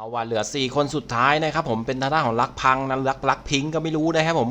เอาว่าเหลือ 4 คนสุดท้ายนะครับผมเป็นทางด้านของรักพังนะรักรักพิงค์ก็ไม่รู้นะครับผม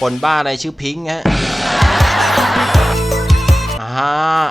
คนบ้าอะไรชื่อพิงค์ฮะอ่า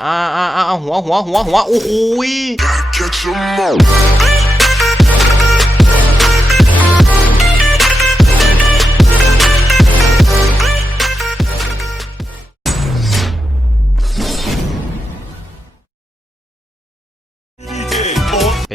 อ่าอ่าอ่าหัวหัวหัวหัวโอ้โห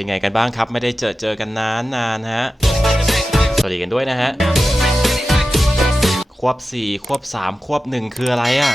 เป็นไงกันบ้างครับ ไม่ได้เจอเจอกันนานนานฮะ สวัสดีกันด้วยนะฮะ ควบ 4 ควบ 3 ควบ 1 คืออะไรอะ่ะ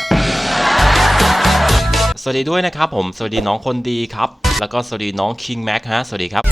สวัสดีด้วยนะครับผม สวัสดีน้องคนดีครับ แล้วก็สวัสดีน้อง King Mac ฮะ สวัสดีครับ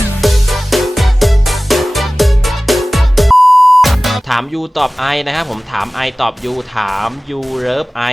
ถามยูตอบไอนะครับผมถามไอตอบยูถามยูเลิฟไอ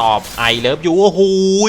ตอบไอเลิฟยูโอ้โห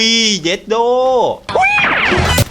ยเย็ดโด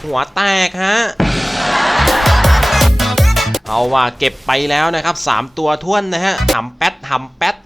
หัวแตกฮะ เอาว่าเก็บไปแล้วนะครับ 3 ตัวท้วนนะฮะหำแป๊ดหำแป๊ด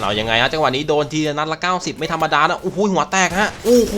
เรายังไงฮะจังหวะนี้โดนทีนัดละ 90 ไม่ธรรมดานะโอ้โหหัวแตกฮะโอ้โห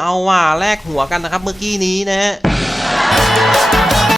เอาว่าแลกหัวกันนะครับเมื่อกี้นี้นะฮะ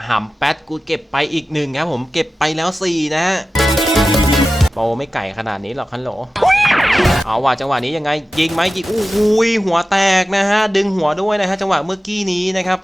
หำแป๊ดกูเก็บไปอีกหนึ่งครับผมเก็บไปแล้ว 4 นะฮะโปไม่ไก่ขนาดนี้หรอกคันโหล เอาว่าจังหวะนี้ยังไงยิงไหมยิงอู้หูยหัวแตกนะฮะดึงหัวด้วยนะฮะจังหวะเมื่อกี้นี้นะครับ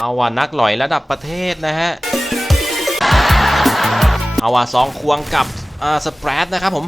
เอาว่านักหลอยระดับประเทศนะฮะเอาว่าซองควงกับอ่าสเปรดนะครับผม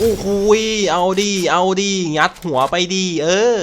อู้หูยเอาดีเอาดีงัดหัวไปดีเออ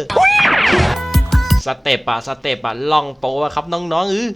สเต็ปอะสเต็ปอะล่องโปะครับน้องๆเออ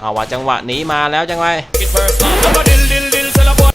เอาว่าจังหวะนี้มาแล้วจังไร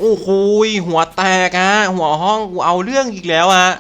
โอ้โหยหัวแตกฮะหัวห้องกูเอาเรื่องอีกแล้วฮะ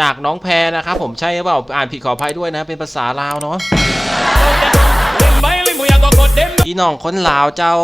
จากน้องแพรนะครับผมใช่หรือเปล่าอ่านผิดขออภัยด้วยนะ เป็นภาษาลาวเนาะพี่น้องคนลาวเจ้า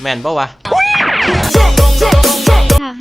แม่นปะวะ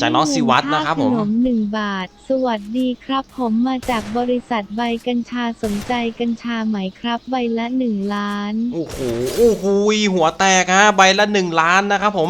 จากน้องศิวัตรนะครับผมขนมหนึ่งบาท สวัสดีครับ ผมมาจากบริษัทใบกัญชาสนใจกัญชาไหมครับ ใบละหนึ่งล้าน โอ้โห โอ้โหยหัวแตกฮะใบละหนึ่งล้านนะครับผม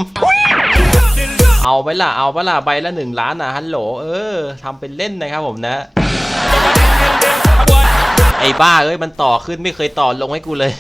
เอาไปละเอาไปละใบละหนึ่งล้านนะฮัลโหล เออทำเป็นเล่นนะครับผมนะ ไอ้บ้าเอ้ย มันต่อขึ้นไม่เคยต่อลงให้กูเลย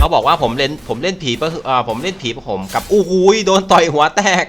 เขาบอกว่าผมเล่น ผมเล่นผีปะอ่าผมเล่นผีปะผมกับอู้หูยโดนต่อยหัวแตก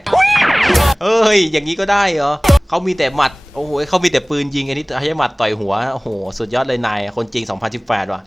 เอ้ย อย่างนี้ก็ได้เหรอเขามีแต่หมัด โอ้โหเขามีแต่ปืนยิง อันนี้ใช้หมัดต่อยหัว โอ้โห สุดยอดเลยนาย คนจริง 2018 ว่ะ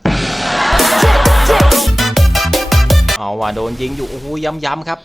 เอาว่ะโดนยิงอยู่โอ้โหย้ำๆครับ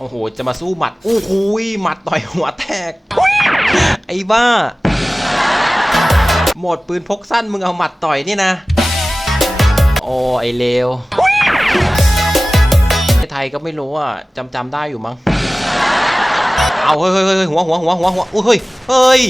โอ้โห จะมาสู้หมัดโอ้โหหมัดต่อยหัวแตก ไอ้บ้า หมดปืนพกสั้นมึงเอาหมัดต่อยนี่นะ โอ้ไอเลวไทยก็ไม่รู้อะจำจำได้อยู่มั้ง เอาเฮ้ยเฮ้ยเฮ้ยหัวหัวหัวหัวหัวอุ้ยเฮ้ยเฮ้ย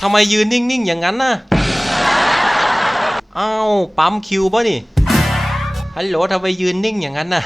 ทำไมยืนนิ่งๆอย่างนั้นน่ะเอ้าปั๊มคิวป่ะนี่ ฮัลโหลทำไมยืนนิ่งอย่างนั้นน่ะ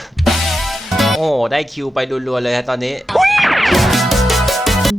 โอ้ ได้คิวไปรัวๆเลยฮะตอนนี้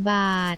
บาท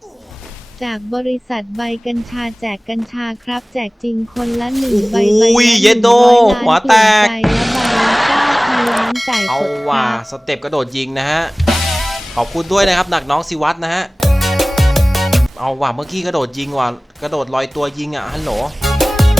จากบริษัทใบกัญชาแจกกัญชาครับ แจกจริงคนละหนึ่งใบโอ้ใบยละเย็ดโด100ล้านหัวแตก เปลี่ยนใจละใบละเก้าพันล้านจ่ายเอาสดคว่ะรับ สเต็ปกระโดดยิงนะฮะ ขอบคุณด้วยนะครับหนักน้องสิวัตรนะฮะ เอาว่ะเมื่อกี้กระโดดยิงว่ะกระโดดลอยตัวยิงอะฮัลโหล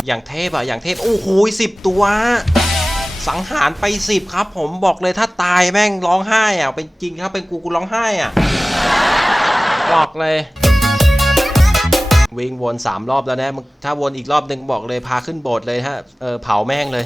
อย่างเทพอะอย่างเทพโอ้โหสิบตัว สังหารไปสิบครับ ผมบอกเลยถ้าตายแม่งร้องไห้อะ เป็นจริงครับเป็นกูกูร้องไห้อะ บอกเลย วิ่งวนสามรอบแล้วนะถ้าวนอีกรอบหนึ่งบอกเลยพาขึ้นโบสถ์เลยฮะเออเผาแม่งเลย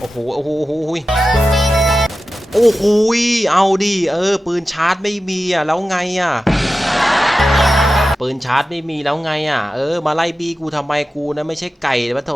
โอ้โหโอ้โหโอ้โหโอ้โหเอาดิเออ ปืนชาร์จไม่มีอะแล้วไงอะปืนชาร์จไม่มีแล้วไงอะ เออ มาไล่บีกูทำไมกูนะไม่ใช่ไก่ปะโถ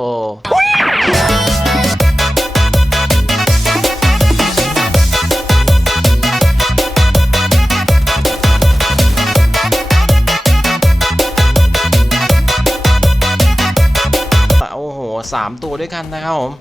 3 ตัวด้วยกันนะครับผม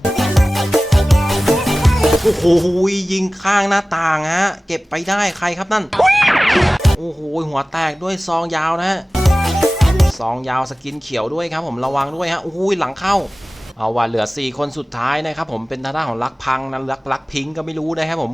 โอ้โหยิงข้างหน้าต่างฮะ เก็บไปได้ใครครับนั่น โอ้โหหัวแตกด้วยซองยาวนะฮะซองยาวสกินเขียวด้วยครับผมระวังด้วยฮะโอ้ยหลังเข้า เอาว่าเหลือ 4 คนสุดท้ายนะครับผมเป็นท่าทานของรักพังนะรักรักพิงก็ไม่รู้นะครับผม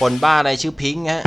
คนบ้าในชื่อพิงฮะ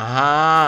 อ่า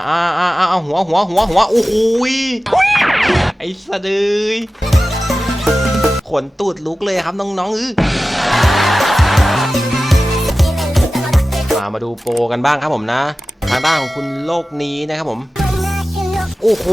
อ่าอ่าอ่าหัวหัวหัวหัวโอ้โห ไอ้สะดือขนตูดลุกเลยครับน้องๆเออมามาดูโปรกันบ้างครับผมนะ ทางด้านของคุณโลกนี้นะครับผม โอ้โห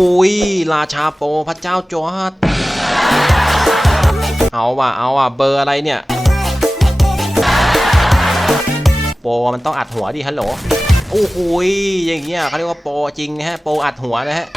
ราชาโปรพระเจ้าจอร์ดเอาว่ะเอาว่ะเบอร์อะไรเนี่ย โปรมันต้องอัดหัวดิฮัลโหลโอ้โหอย่างเงี้ยเขาเรียกว่าโปรจริงนะฮะโปรอัดหัวนะฮะ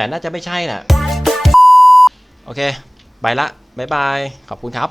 แต่น่าจะไม่ใช่น่ะ โอเค ไปละ บ๊ายบาย ขอบคุณครับ